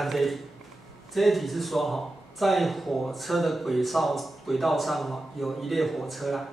看这一题，这一题是说哈，在火车的轨道轨道上哈，有一列火车啦，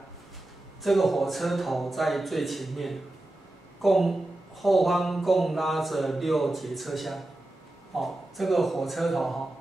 这个火车头在最前面，共后方共拉着六节车厢，哦，这个火车头哈，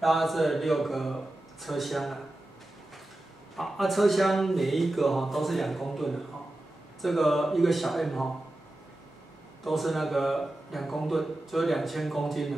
拉着六个车厢啊，啊啊车厢每一个哈都是两公吨的哈，这个一个小 m 哈。都是那个两公吨，就是两千公斤的，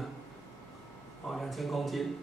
哦，两千公斤。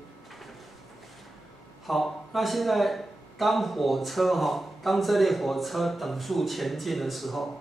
好，那现在当火车哈，当这列火车等速前进的时候，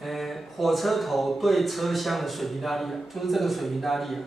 诶，火车头对车厢的水平拉力啊，就是这个水平拉力啊，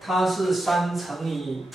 它是三乘以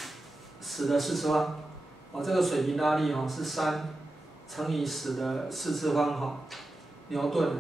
十的四次方，哦，这个水平拉力哈是三乘以十的四次方哈，牛顿的。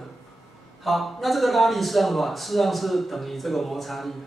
好，那这个拉力实际上什么？实际上是等于这个摩擦力的，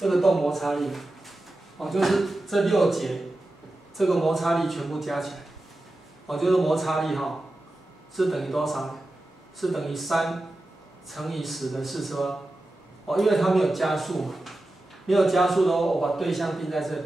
这个动摩擦力，哦，就是这六节，这个摩擦力全部加起来，哦，就是摩擦力哈，是等于多少？是等于三乘以十的四次方，哦，因为它没有加速嘛，没有加速的话，我把对象定在这里，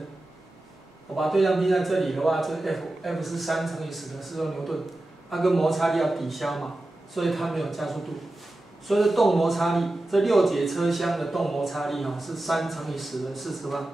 我把对象定在这里的话，这 F，F 是三乘以十的四方牛顿，它跟摩擦力要抵消嘛，所以它没有加速度。所以说动摩擦力，这六节车厢的动摩擦力哈是三乘以十的四次方，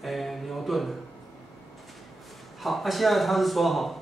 诶牛顿的。好，那现在他是说哈，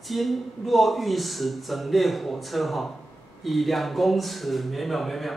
今若欲使整列火车哈以两公尺每秒每秒，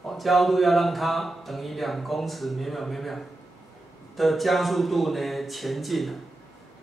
哦加速度要让它等于两公尺每秒每秒的加速度呢前进，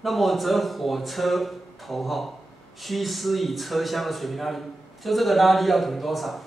那么则火车头哈需施以车厢的水平拉力，就这个拉力要等于多少？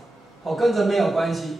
哦，跟着没有关系，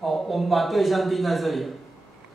哦，我们把对象定在这里，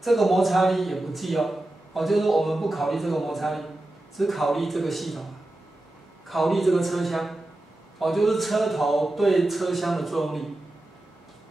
这个摩擦力也不计哦，哦，就是我们不考虑这个摩擦力，只考虑这个系统，考虑这个车厢，哦，就是车头对车厢的作用力，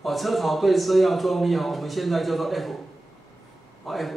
哦，车头对车厢作用力哦，我们现在叫做 F，哦 F，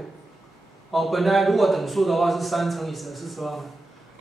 哦，本来如果等速的话是三乘以十的四次方，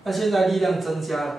那现在力量增加了，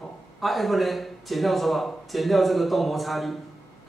哦，F 呢减掉什么？减掉这个动摩擦力。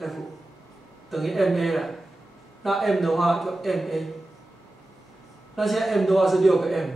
F 等于 ma 了，那 m 的话就 ma，那现在 m 的话是六个 m，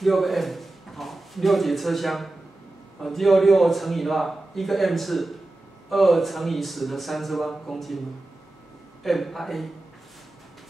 六个 m，好，六节车厢，啊，六六乘以的话，一个 m 是二乘以十的三次方公斤嘛，m 啊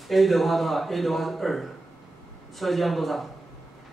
a，a 的话的话，a 的话是二，所以这样多少？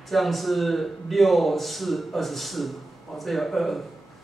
这样是六四二十四，哦，这有二二，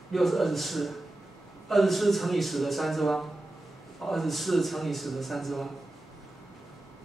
六是二十四。二十四乘以十的三次方，二十四乘以十的三次方，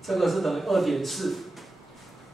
这个是等于二点四，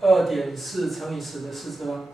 二点四乘以十的四次方。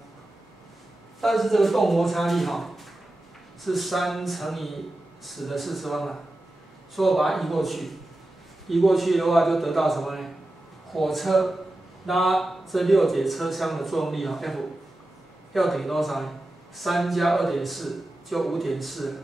但是这个动摩擦力哈，是三乘以十的四次方啊，所以我把它移过去，移过去的话就得到什么呢？火车拉这六节车厢的作用力啊，F 要等于多少呢？三加二点四就五点四。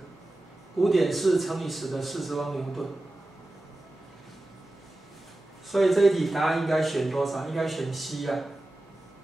五点四乘以十的四次方牛顿，所以这一题答案应该选多少？应该选 C 啊。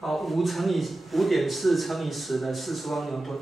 好，五乘以五点四乘以十的四次方牛顿。